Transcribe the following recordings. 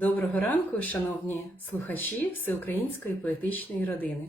Доброго ранку, шановні слухачі Всеукраїнської поетичної родини.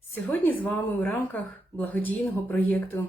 Сьогодні з вами у рамках благодійного проєкту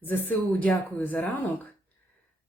ЗСУ Дякую за ранок.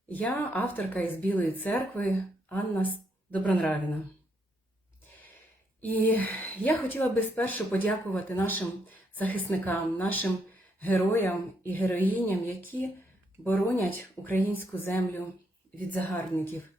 Я авторка із Білої церкви Анна Добронравіна. І я хотіла би спершу подякувати нашим захисникам, нашим героям і героїням, які боронять українську землю від загарбників,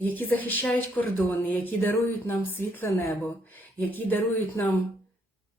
які захищають кордони, які дарують нам світле небо, які дарують нам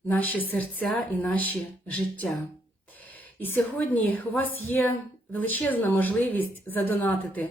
наші серця і наші життя. І сьогодні у вас є величезна можливість задонатити,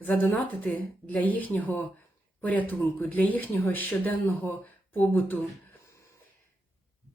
задонатити для їхнього порятунку, для їхнього щоденного побуту,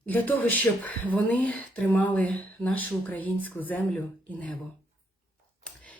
для того, щоб вони тримали нашу українську землю і небо.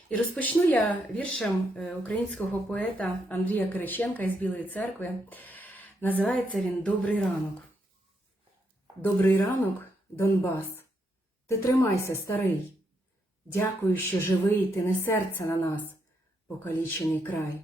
І розпочну я віршем е, українського поета Андрія Кириченка із Білої церкви. Називається він Добрий ранок. Добрий ранок, Донбас. Ти тримайся, старий. Дякую, що живий, ти не серце на нас, покалічений край.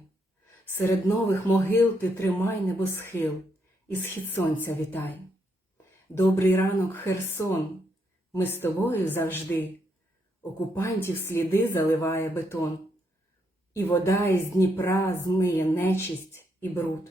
Серед нових могил ти тримай небосхил і схід сонця вітай. Добрий ранок, Херсон, ми з тобою завжди. Окупантів сліди заливає бетон, і вода із Дніпра змиє нечисть і бруд,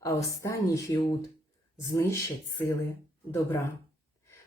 а останній фіут знищить сили добра.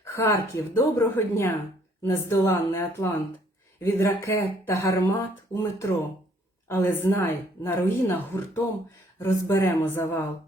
Харків, доброго дня, нездоланний Атлант, від ракет та гармат у метро. Але знай, на руїнах гуртом розберемо завал,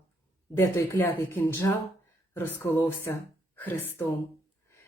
де той клятий кинджал розколовся хрестом.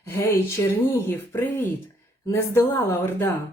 Гей, Чернігів, привіт! Не здолала орда,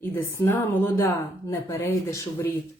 і десна молода, не перейдеш у брід.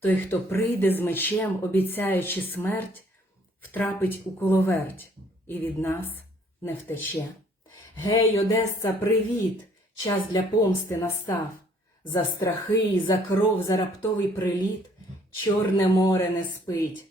Той, хто прийде з мечем, обіцяючи смерть, втрапить у коловерть і від нас не втече. Гей, Одеса, привіт! Час для помсти настав. За страхи за кров, за раптовий приліт Чорне море не спить.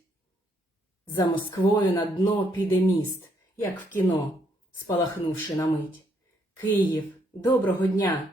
За Москвою на дно піде міст, як в кіно, спалахнувши на мить. Київ, доброго дня!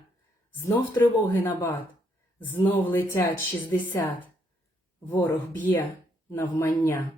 Знов тривоги на бат, знов летять шістдесят. Ворог б'є навмання,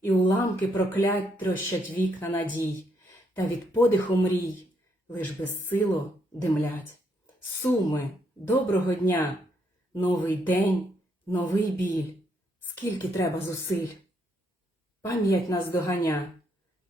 і уламки проклять трощать вікна надій, та від подиху мрій лиш безсило димлять. Суми, доброго дня! Новий день, новий біль, скільки треба зусиль. Пам'ять нас доганя,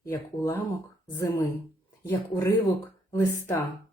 як уламок зими, як уривок листа,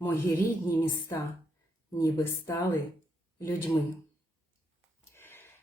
мої рідні міста, ніби стали людьми.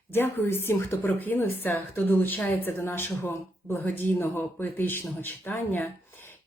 Дякую всім, хто прокинувся, хто долучається до нашого благодійного поетичного читання.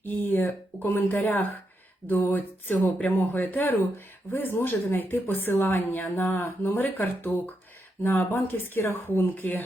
І у коментарях до цього прямого етеру ви зможете знайти посилання на номери карток, на банківські рахунки,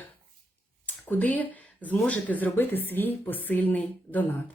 куди зможете зробити свій посильний донат.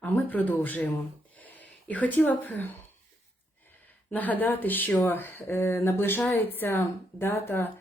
А ми продовжуємо. І хотіла б нагадати, що е, наближається дата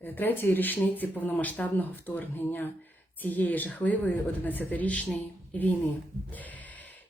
е, третьої річниці повномасштабного вторгнення цієї жахливої 11-річної війни.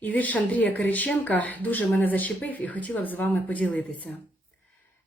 І вірш Андрія Кириченка дуже мене зачепив і хотіла б з вами поділитися.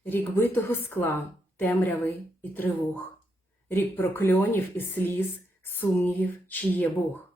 Рік битого скла, темряви і тривог, рік прокльонів і сліз, сумнівів, чи є Бог,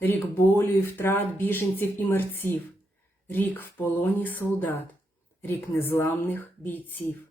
рік болю і втрат біженців і мерців, рік в полоні солдат, рік незламних бійців,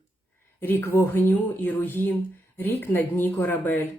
рік вогню і руїн, рік на дні корабель,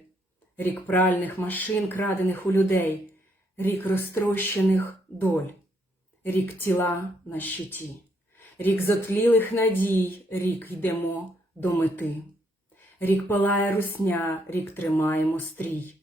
рік пральних машин, крадених у людей, рік розтрощених доль. Рік тіла на щиті, рік зотлілих надій, рік йдемо до мети. Рік палає русня, рік тримаємо стрій,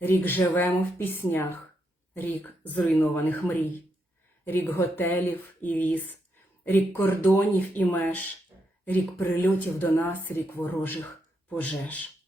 рік живемо в піснях, рік зруйнованих мрій, рік готелів і віз, рік кордонів і меж, рік прильотів до нас, рік ворожих пожеж,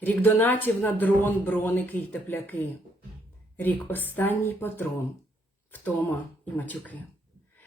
рік донатів на дрон, броники й тепляки, рік останній патрон втома і матюки.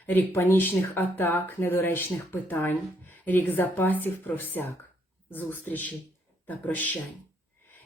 Рік панічних атак, недоречних питань, рік запасів про всяк, зустрічей та прощань.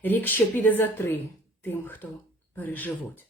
Рік, що піде за три тим, хто переживуть.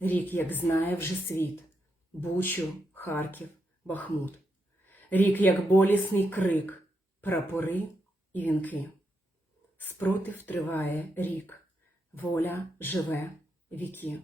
Рік, як знає вже світ, Бучу, Харків, Бахмут. Рік, як болісний крик, прапори і вінки. спротив триває рік, воля живе віки.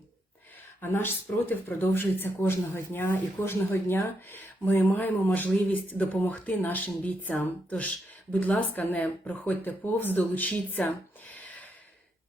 А наш спротив продовжується кожного дня, і кожного дня ми маємо можливість допомогти нашим бійцям. Тож, будь ласка, не проходьте повз, долучіться.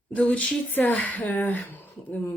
Долучіться, е,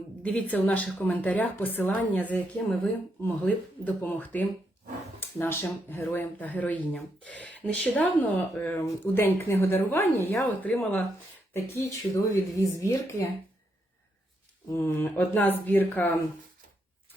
дивіться у наших коментарях посилання, за якими ви могли б допомогти нашим героям та героїням. Нещодавно, е, у День книгодарування, я отримала такі чудові дві збірки. Одна збірка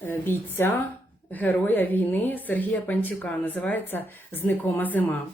е, бійця, героя війни Сергія Пантюка, називається Зникома зима.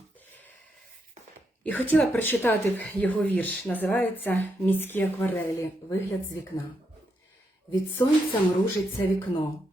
І хотіла прочитати його вірш. Називається Міські акварелі. Вигляд з вікна. Від сонця мружиться вікно,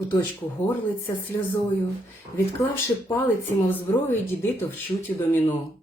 куточку горлиця сльозою, відклавши палиці, мов зброю, діди товчуть у доміно.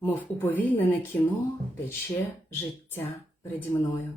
Мов уповільнене кіно тече життя переді мною.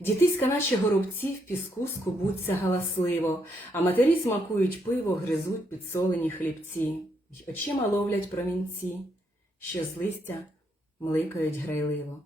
Дітиська, наче горобці, в піску скубуться галасливо, а матері смакують пиво, гризуть підсолені хлібці, й очима ловлять промінці, що з листя мликають грайливо.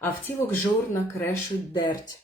А втілок жорна крешуть дерть,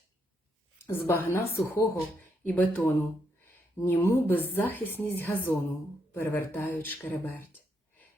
з багна сухого і бетону, німу беззахисність газону перевертають шкереберть.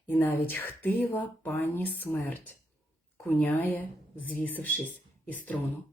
І навіть хтива пані смерть куняє, звісившись із трону.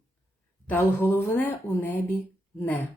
Та головне у небі не.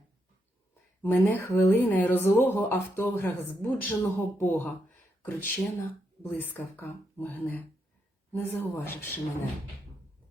Мене хвилина й розлого автограф збудженого Бога, кручена блискавка мигне, не зауваживши мене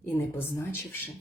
і не позначивши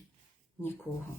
нікого.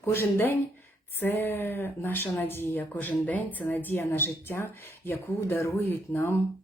Кожен день це наша надія, кожен день це надія на життя, яку дарують нам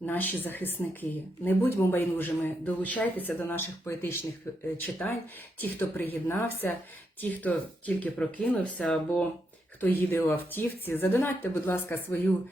наші захисники. Не будьмо байдужими, долучайтеся до наших поетичних е, читань, ті, хто приєднався, ті, хто тільки прокинувся, або хто їде у автівці. Задонатьте, будь ласка, свою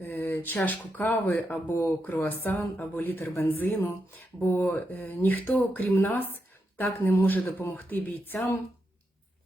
е, чашку кави, або круасан, або літр бензину, бо е, ніхто, крім нас, так не може допомогти бійцям,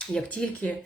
як тільки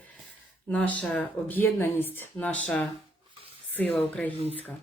наша об'єднаність, наша сила українська.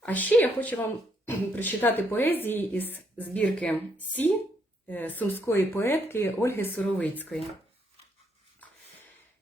А ще я хочу вам прочитати поезії із збірки Сі е, сумської поетки Ольги Суровицької.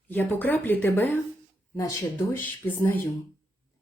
Я по краплі тебе, наче дощ, пізнаю,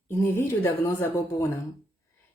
і не вірю давно забобонам,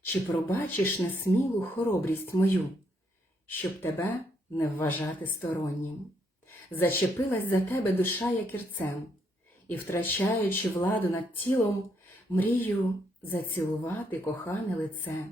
чи пробачиш несмілу хоробрість мою, щоб тебе не вважати стороннім. Зачепилась за тебе душа якірцем, і, втрачаючи владу над тілом, мрію зацілувати кохане лице,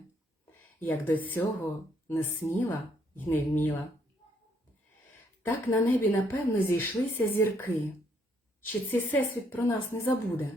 як до цього не сміла й не вміла. Так на небі, напевно, зійшлися зірки. Чи цей всесвіт про нас не забуде?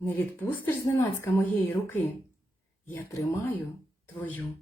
Не відпустиш зненацька моєї руки? Я тримаю твою,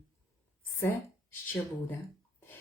все ще буде.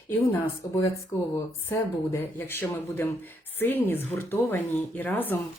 І у нас обов'язково все буде, якщо ми будемо сильні, згуртовані і разом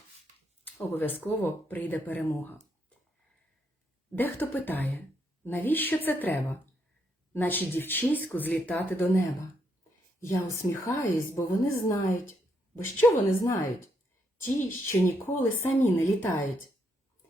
обов'язково прийде перемога. Дехто питає, навіщо це треба, наче дівчиську злітати до неба. Я усміхаюсь, бо вони знають, бо що вони знають? Ті, що ніколи самі не літають.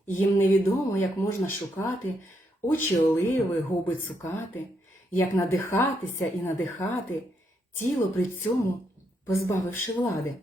Їм невідомо, як можна шукати очі оливи, губи цукати, як надихатися і надихати, тіло при цьому позбавивши влади,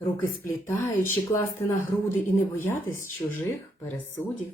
руки сплітаючи, класти на груди і не боятись чужих пересудів.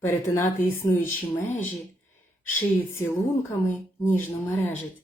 Перетинати існуючі межі, шию цілунками ніжно мережить,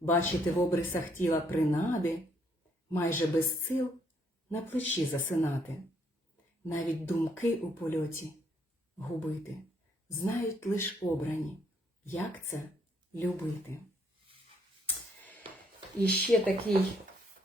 бачити в обрисах тіла принади, майже без сил на плечі засинати, навіть думки у польоті губити, знають лиш обрані, як це любити. І ще такий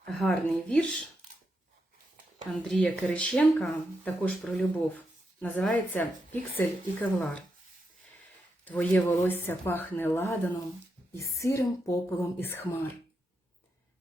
гарний вірш Андрія Кириченка, також про любов. Називається Піксель і кевлар. Твоє волосся пахне ладаном і сирим попелом із хмар.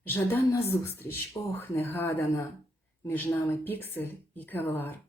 Жаданна зустріч, ох, негадана, між нами піксель і кевлар.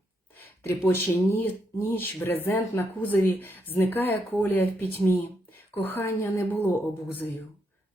Тріпоче ніч, брезент на кузові, зникає колія в пітьмі. Кохання не було обузою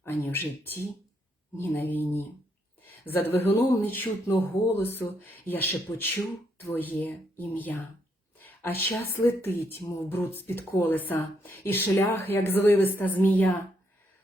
ані в житті, ні на війні. За двигуном нечутно голосу я шепочу твоє ім'я. А час летить, мов бруд з-під колеса, і шлях, як звивиста змія,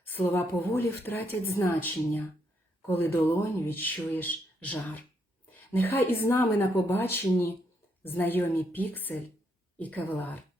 слова поволі втратять значення, коли долонь відчуєш жар. Нехай із нами на побаченні знайомі піксель і кевлар.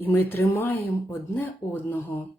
І ми тримаємо одне одного,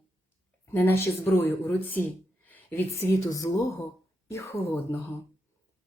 не наші зброї у руці, від світу злого і холодного,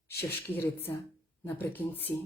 що шкіриться наприкінці,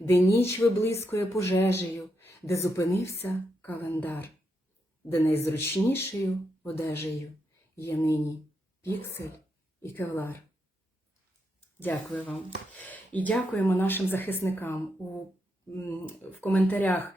де ніч виблискує пожежею, де зупинився календар, де найзручнішою одежею є нині піксель і кевлар. Дякую вам. І дякуємо нашим захисникам. У, в коментарях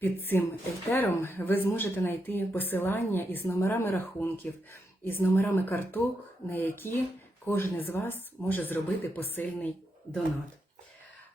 під цим етером ви зможете знайти посилання із номерами рахунків, із номерами карток, на які кожен із вас може зробити посильний донат.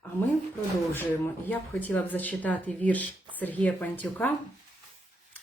А ми продовжуємо. Я б хотіла б зачитати вірш Сергія Пантюка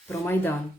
про Майдан.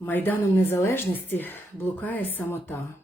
Майданом незалежності блукає самота.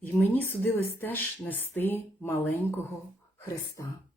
І мені судилось теж нести маленького Христа.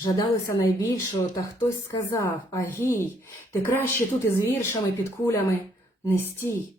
Жадалося найбільшого, та хтось сказав Агій, ти краще тут із віршами під кулями не стій.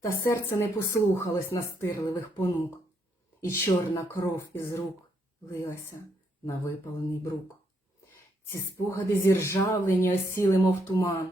Та серце не послухалось настирливих понук, і чорна кров із рук лилася на випалений брук. Ці спогади зіржавлені осіли, мов туман,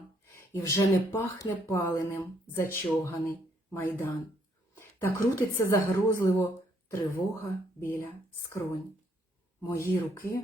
і вже не пахне паленим зачовганий майдан. Та крутиться загрозливо тривога біля скронь. Мої руки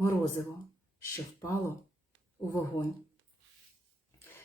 морозиво, що впало у вогонь.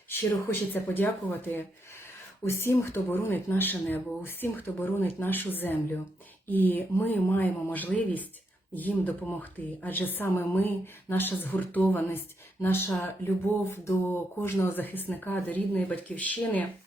Щиро хочеться подякувати усім, хто боронить наше небо, усім, хто боронить нашу землю. І ми маємо можливість їм допомогти. Адже саме ми, наша згуртованість, наша любов до кожного захисника, до рідної батьківщини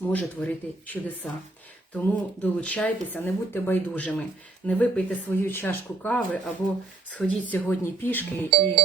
може творити чудеса. Тому долучайтеся, не будьте байдужими, не випийте свою чашку кави або сходіть сьогодні пішки і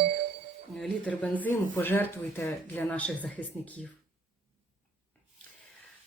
літр бензину пожертвуйте для наших захисників.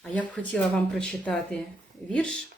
А я б хотіла вам прочитати вірш.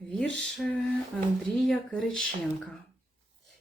Вірш е, Андрія Кириченка.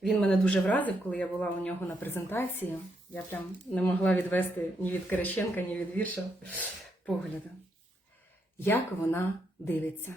Він мене дуже вразив, коли я була у нього на презентації. Я прям не могла відвести ні від Кириченка, ні від вірша погляду. Як вона дивиться.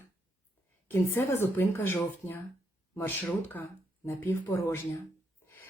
Кінцева зупинка жовтня, маршрутка напівпорожня,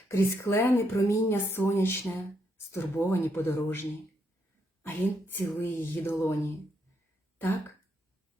крізь клени проміння сонячне, стурбовані подорожні, а він цілує її долоні, так,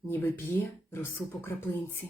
ніби п'є росу по краплинці.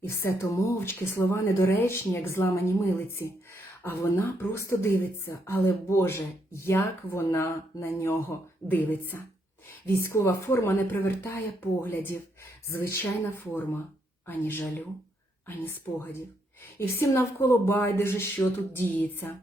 І все то мовчки слова недоречні, як зламані милиці, а вона просто дивиться, але Боже, як вона на нього дивиться. Військова форма не привертає поглядів, звичайна форма ані жалю, ані спогадів. І всім навколо байдуже, що тут діється.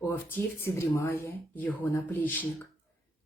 У автівці дрімає його наплічник,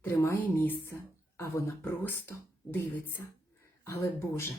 тримає місце, а вона просто дивиться. Але Боже,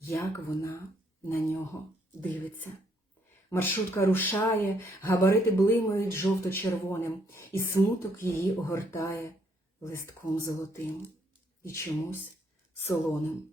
як вона на нього дивиться. Маршрутка рушає, габарити блимають жовто-червоним, і смуток її огортає листком золотим і чомусь солоним.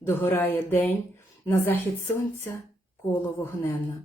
Догорає день на захід сонця коло вогненна.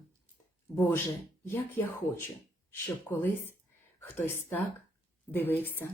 Боже, як я хочу, щоб колись хтось так дивився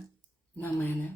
на мене.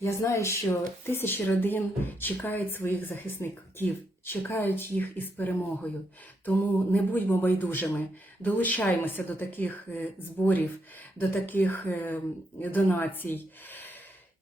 Я знаю, що тисячі родин чекають своїх захисників, чекають їх із перемогою. Тому не будьмо байдужими, долучаємося до таких е, зборів, до таких е, донацій.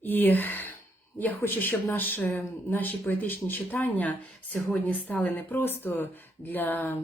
І я хочу, щоб наш, наші поетичні читання сьогодні стали не просто для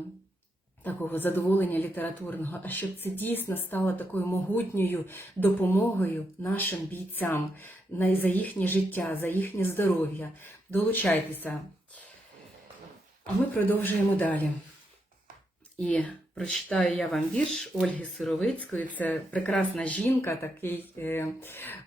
такого задоволення літературного, а щоб це дійсно стало такою могутньою допомогою нашим бійцям за їхнє життя, за їхнє здоров'я. Долучайтеся. А ми продовжуємо далі. І прочитаю я вам вірш Ольги Суровицької. Це прекрасна жінка, такий е,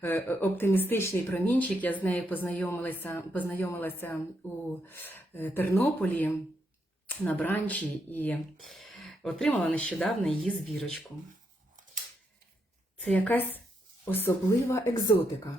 е, оптимістичний промінчик. Я з нею познайомилася, познайомилася у е, Тернополі на бранчі і отримала нещодавно її збірочку. Це якась особлива екзотика.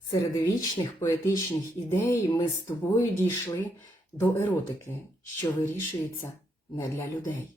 Середовічних поетичних ідей ми з тобою дійшли до еротики, що вирішується не для людей.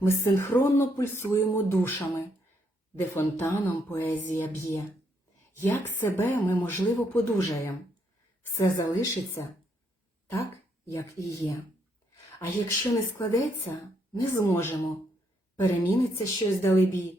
Ми синхронно пульсуємо душами, де фонтаном поезія б'є. як себе ми, можливо, подужаєм. Все залишиться так, як і є. А якщо не складеться, не зможемо. Переміниться щось далебі,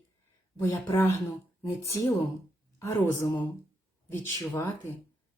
бо я прагну не тілом, а розумом відчувати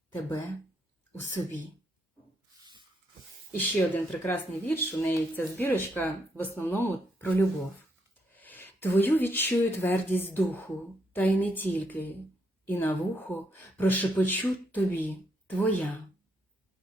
тебе у собі. І ще один прекрасний вірш. У неї ця збірочка в основному про любов. Твою відчую твердість духу, та й не тільки, і на вухо прошепочу тобі твоя.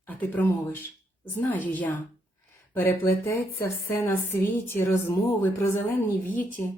А ти промовиш знаю я. Переплететься все на світі, розмови про зелені віті,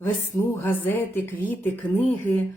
весну, газети, квіти, книги,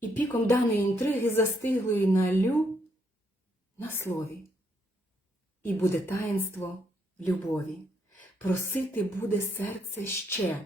і піком даної інтриги застиглої на лю на слові. І буде таїнство любові. Просити буде серце ще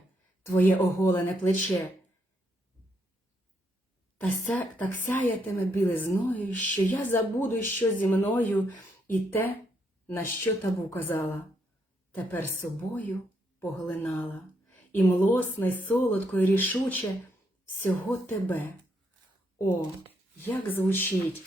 твоє оголене плече. Та ся, так сяятиме білизною, що я забуду, що зі мною, і те, на що табу казала, тепер собою поглинала, і млосно, й солодко, й рішуче всього тебе. О, як звучить,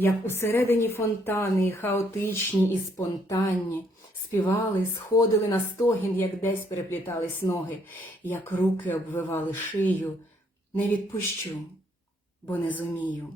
як усередині фонтани, хаотичні і спонтанні, співали, сходили на стогін, як десь переплітались ноги, як руки обвивали шию, не відпущу, бо не зумію.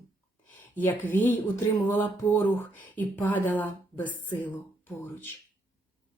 Як вій утримувала порух і падала безсило поруч,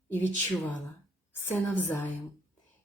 і відчувала все навзаєм,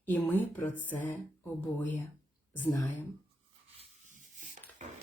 і ми про це обоє знаємо.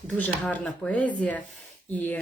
Дуже гарна поезія, і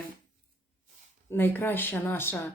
найкраща наша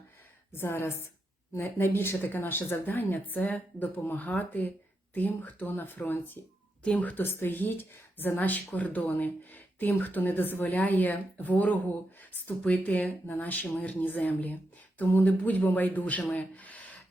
зараз, найбільше таке наше завдання це допомагати тим, хто на фронті, тим, хто стоїть за наші кордони, тим, хто не дозволяє ворогу ступити на наші мирні землі. Тому не будьмо байдужими.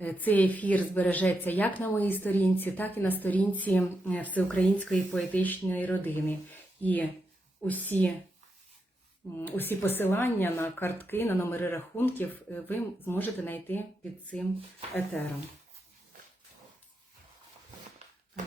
Е, Цей ефір збережеться як на моїй сторінці, так і на сторінці е, Всеукраїнської поетичної родини. І усі, усі посилання на картки, на номери рахунків е, ви зможете знайти під цим етером.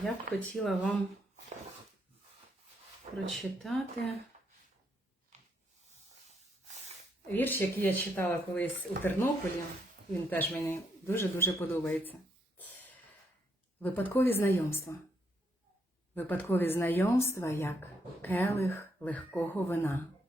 Я б хотіла вам прочитати вірш, який я читала колись у Тернополі. Він теж мені дуже-дуже подобається. Випадкові знайомства. Випадкові знайомства, як келих легкого вина.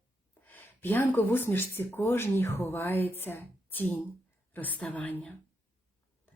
П'янко в усмішці кожній ховається тінь розставання.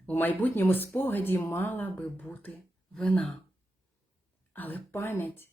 У майбутньому спогаді мала би бути вина, але пам'ять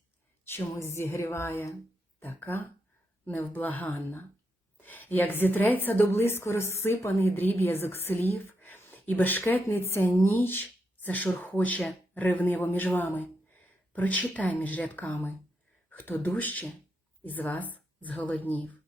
чомусь зігріває така невблаганна. Як зітреться до блиску розсипаний дріб'язок слів, і бешкетниця ніч зашурхоче ревниво між вами. Прочитай між рядками, хто дужче із вас зголоднів.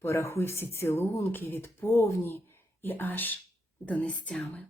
Порахуй всі цілунки від повні і аж до нестями.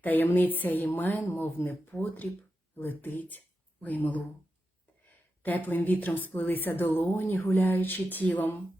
Таємниця імен, мов непотріб, летить у імлу. Теплим вітром сплелися долоні, гуляючи тілом.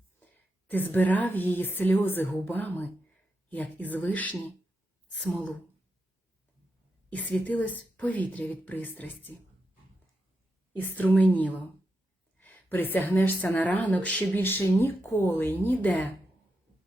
Ти збирав її сльози губами, як із вишні смолу. І світилось повітря від пристрасті, і струменіло. Присягнешся на ранок, що більше ніколи ніде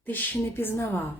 ти ще не пізнавав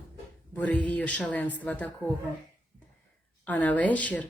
буревію шаленства такого. А на вечір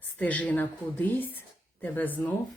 стежина кудись тебе знов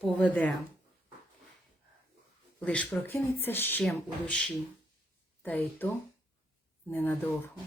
поведе. Лиш прокинеться щем у душі, та й то ненадовго.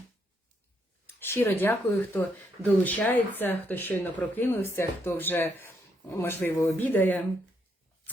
Щиро дякую, хто долучається, хто щойно прокинувся, хто вже, можливо, обідає,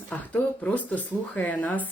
а хто просто слухає нас.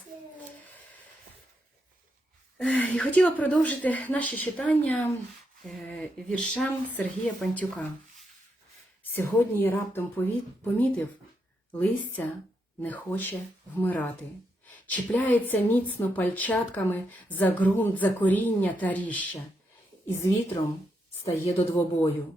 Ех, І хотіла продовжити наше читання е, віршем Сергія Пантюка. Сьогодні я раптом помітив, листя не хоче вмирати, чіпляється міцно пальчатками за ґрунт, за коріння та ріща, і з вітром стає до двобою.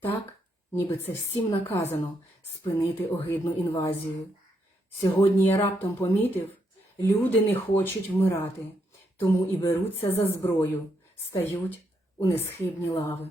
Так, ніби це всім наказано спинити огидну інвазію. Сьогодні я раптом помітив, люди не хочуть вмирати, тому і беруться за зброю, стають у несхибні лави,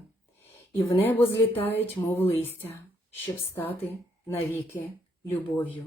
і в небо злітають, мов листя, щоб стати навіки любов'ю,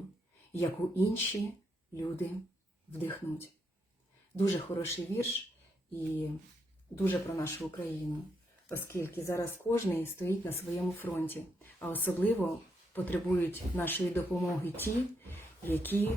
яку інші люди вдихнуть. Дуже хороший вірш і дуже про нашу Україну, оскільки зараз кожен стоїть на своєму фронті, а особливо потребують нашої допомоги ті, які,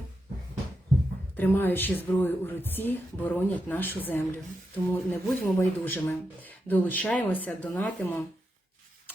тримаючи зброю у руці, боронять нашу землю. Тому не будьмо байдужими, долучаємося, донатимо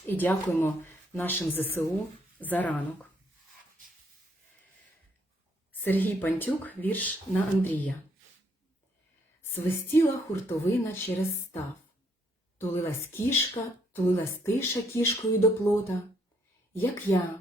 і дякуємо нашим ЗСУ за ранок. Сергій Пантюк, вірш на Андрія. Свистіла хуртовина через став, тулилась кішка, тулилась тиша кішкою до плота, як я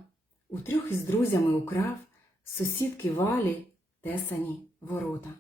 у із друзями украв сусідки валі тесані ворота.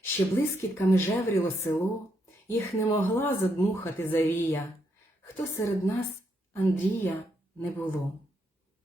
Ще блискітками жевріло село, їх не могла задмухати завія, хто серед нас Андрія не було.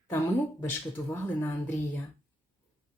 Та ми бешкетували на Андрія.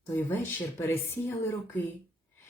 Той вечір пересіяли роки,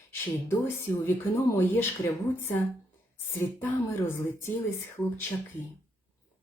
ще й досі у вікно моє шкрябуться, світами розлетілись хлопчаки.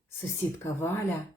Сусідка Валя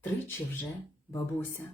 тричі вже бабуся.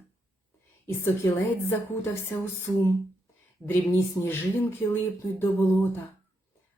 І сокілець закутався у сум, дрібні сніжинки липнуть до болота,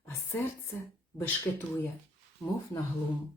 а серце бешкетує, мов на глум,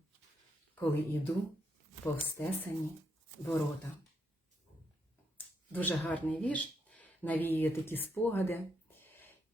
коли іду повстесані ворота. Дуже гарний вірш навіює такі спогади.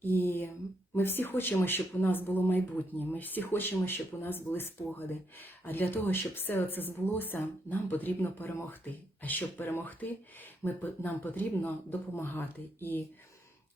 І ми всі хочемо, щоб у нас було майбутнє. Ми всі хочемо, щоб у нас були спогади. А для того, щоб все це збулося, нам потрібно перемогти. А щоб перемогти, ми, нам потрібно допомагати. І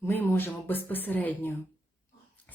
ми можемо безпосередньо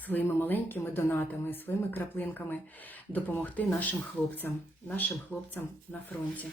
своїми маленькими донатами, своїми краплинками допомогти нашим хлопцям, нашим хлопцям на фронті.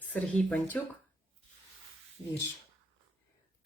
Сергій Пантюк, вірш.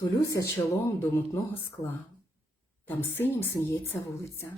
Тулюся чолом до мутного скла, там синім сміється вулиця.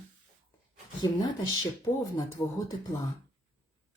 Кімната ще повна твого тепла,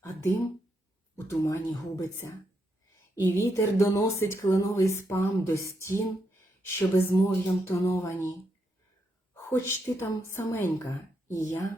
а дим у тумані губиться, і вітер доносить кленовий спам до стін, що безмов'ям тоновані. Хоч ти там саменька, і я,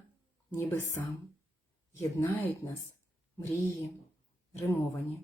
ніби сам, єднають нас мрії римовані.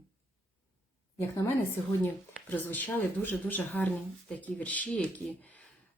Як на мене, сьогодні прозвучали дуже-дуже гарні такі вірші, які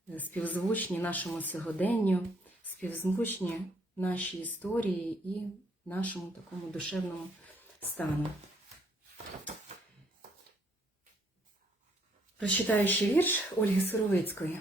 е, співзвучні нашому сьогоденню, співзвучні нашій історії і нашому такому душевному стану. Прочитаю ще вірш Ольги Суровицької.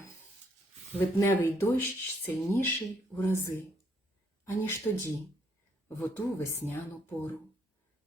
Липневий дощ сильніший у рази, аніж тоді, в оту весняну пору.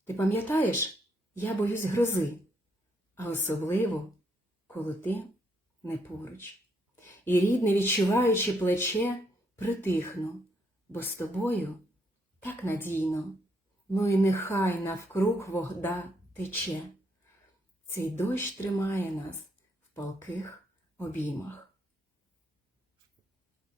Ти пам'ятаєш, я боюсь грози, а особливо, коли ти не поруч. І рідне, відчуваючи плече, притихну, бо з тобою так надійно, ну і нехай навкруг вода тече. Цей дощ тримає нас в палких обіймах.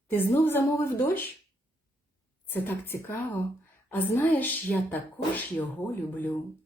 Ти знов замовив дощ? Це так цікаво, а знаєш, я також його люблю.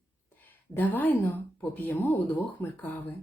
Давайно поп'ємо удвох ми кави,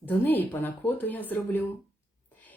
до неї панакоту я зроблю.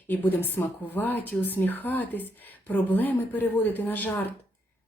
І будем смакувати, усміхатись, проблеми переводити на жарт,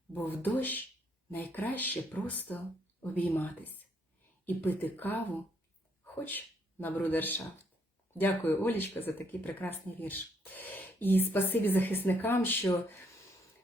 бо в дощ найкраще просто обійматись і пити каву, хоч на брудершафт. Дякую, Олічка, за такий прекрасний вірш. І спасибі захисникам, що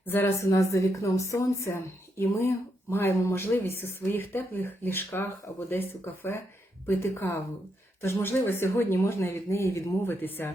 зараз у нас за вікном сонце, і ми маємо можливість у своїх теплих ліжках або десь у кафе пити каву. Тож, можливо, сьогодні можна від неї відмовитися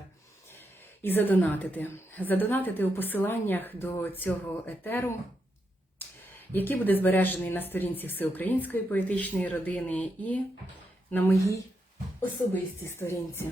і задонатити. Задонатити у посиланнях до цього етеру, який буде збережений на сторінці Всеукраїнської поетичної родини і на моїй особистій сторінці.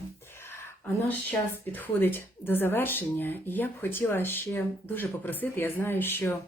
А наш час підходить до завершення, і я б хотіла ще дуже попросити. Я знаю, що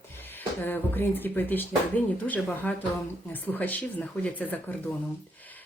в українській поетичній родині дуже багато слухачів знаходяться за кордоном.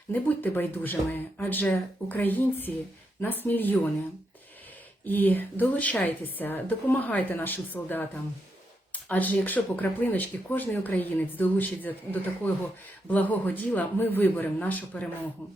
Не будьте байдужими, адже українці нас мільйони. І долучайтеся, допомагайте нашим солдатам. Адже якщо по краплиночці кожен українець долучиться до такого благого діла, ми виберемо нашу перемогу.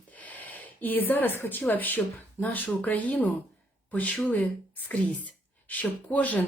І зараз хотіла б, щоб нашу Україну почули скрізь, щоб кожен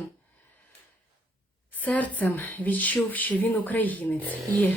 серцем відчув, що він українець. І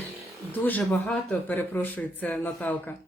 дуже багато, перепрошую, це Наталка,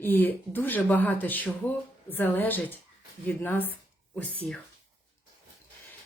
і дуже багато чого залежить від нас усіх.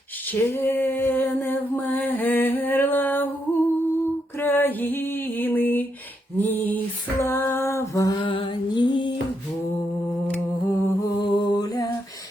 Ще не вмерла України ні слава, ні воля.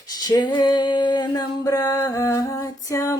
Ще нам, браття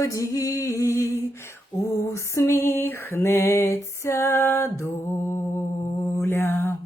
молоді, усміхнеться доля.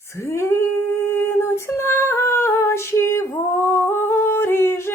Згинуть наші воріженьки,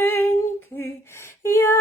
як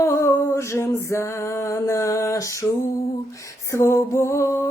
за нашу свободу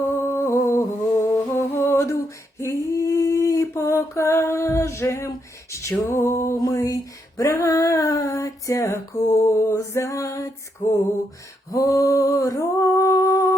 і покажем, що ми браття козацького роду.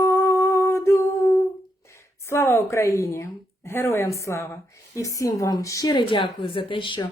Слава Україні! Героям слава! І всім вам щиро дякую за те, що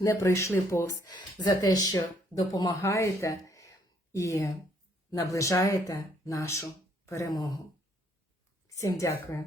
не пройшли повз, за те, що допомагаєте і наближаєте нашу перемогу. Всім дякую.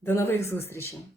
До нових зустрічей!